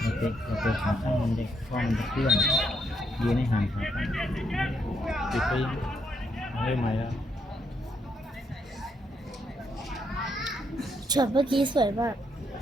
เราเตะเราเตะขาข้างมันเด็กข้องมันจะเคลื่อนยืนให้ห่างขาข้างติดไปเอาให้ใหม่แล้วช็อตเมื่อกี้สวยมาก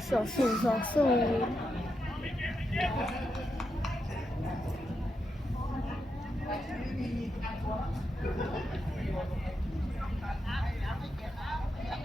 สองสูงสองสูงย์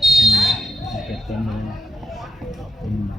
อืม เต็มเลยเต็มใบ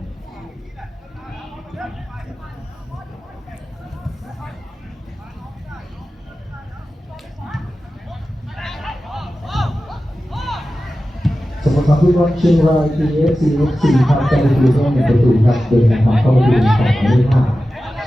สำหรับผู้รับเชียงราย TFC สี่ครับจะได้ดูร่วมในประตูครับโดยการทำเข้าประตูของหมายเลขห้า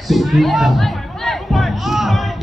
สุดที่ขาปานสีขาว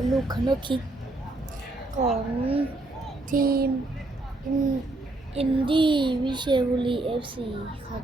เป็นลูกคาร์คิกของทีมอินดี้วิเชียรบุรีเอฟซีครับ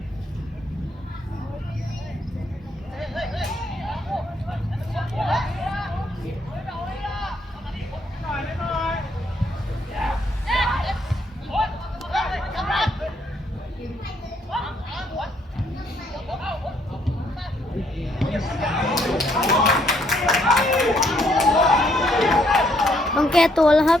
ต้องแก้ตัวแล้วครับ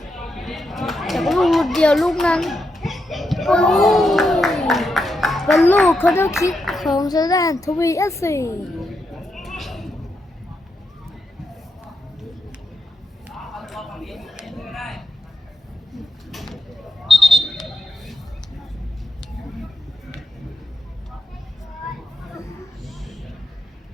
แต่กลูกเดียวลูกนั้นโอ้ยเป็นลูกคอนเทคิดของเซดานทวีเอสซี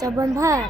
จะบนพลาด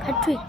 แพทริก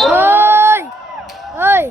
เฮ้ย เฮ้ย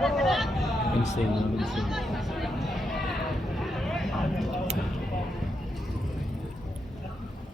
เป็นสี่เป็นสี่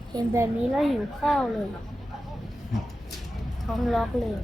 เห็นแบบนี้แล้วหิวข้าวเลย ท้องล็อกเลย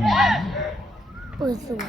อืม เปิดสูง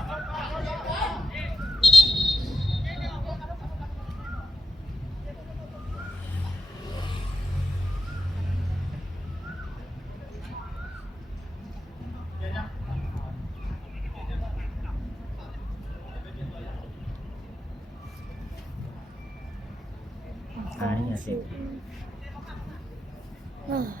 สอง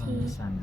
ศูนย์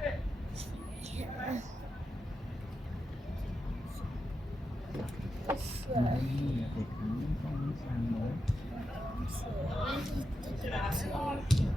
เอ้ยสี่นาที สั่น นี่เด็กขันต้องสั่งหมด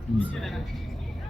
อืม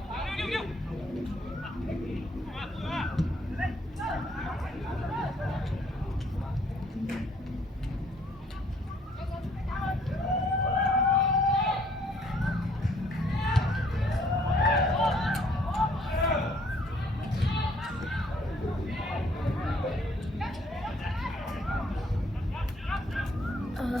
เออ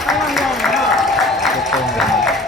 เขาทำอะไรอะ ก็โกงกัน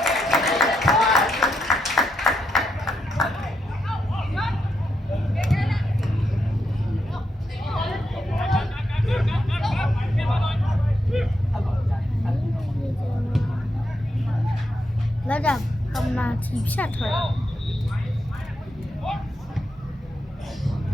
ระดับตำนานทีมชาติไทย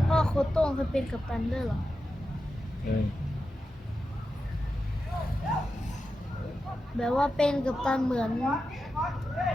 พ่อโคชโต้งเคยเป็นกัปตันด้วยเหรอเอ้ยแบบว่าเป็นกัปตันเหมือน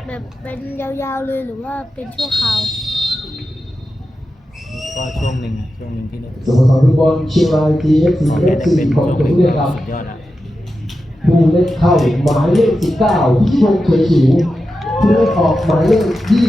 แบบเป็นยาวๆเลยหรือว่าเป็นชั่วคราวก็ช่วงหนึ่งอะช่วงหนึ่งที่นึกสโมสรฟุตบอลเชียงรายทีเอฟซีพอเอแกฟได้ซีเป็นของช่วงตัวหนึ่งเรียกก็ครับสุดยอดอะผู้เล่นเข้าหมายเลข19ที่ชงเฉยฉิว ผู้ออกหมายเลข 24ที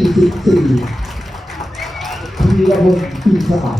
รพลพิมพ์สะอาด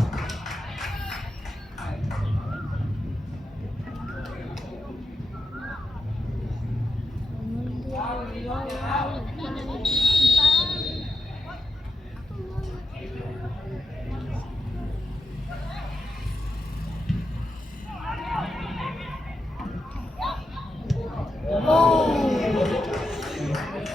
โอ้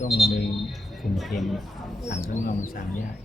ต้องลงไปคุม เกมสั่งเครื่องลงสั่งยาก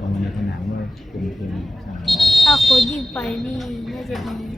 ลงมาในสนามก็คุมเกมสั่งถ้าโค้ชยิงไปนี่น่าจะดี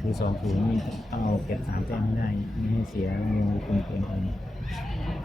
คือสองศูนย์นี่ต้องเอาเก็บสามแต้มให้ได้ไม่ให้เสียลงคุมเกมไป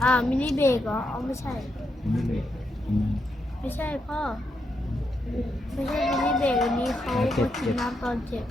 อ่ามินิเบรกเหรอเอาไม่ใช่ไม่เลยอืมไม่ใช่พ่อไม่ใช่มินิเบรกอันนี้เขามากินน้ำตอนเจ็บ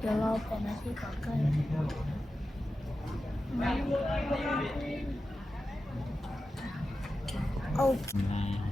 เดี๋ยวรอแปดนาทีก่อนก็ได้ Oh. Mm.